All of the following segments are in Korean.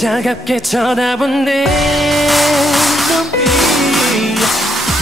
차갑게 쳐다본 내 눈빛.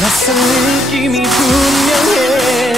낯선 느낌이 분명해.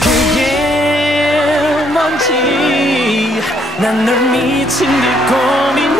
그게 뭔지 난 널 미친 듯 고민해.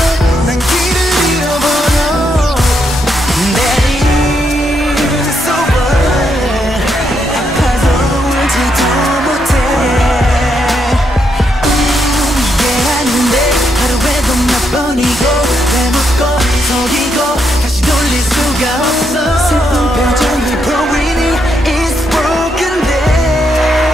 把你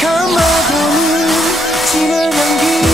가마도는 진한 향기